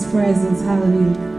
His presence. Hallelujah.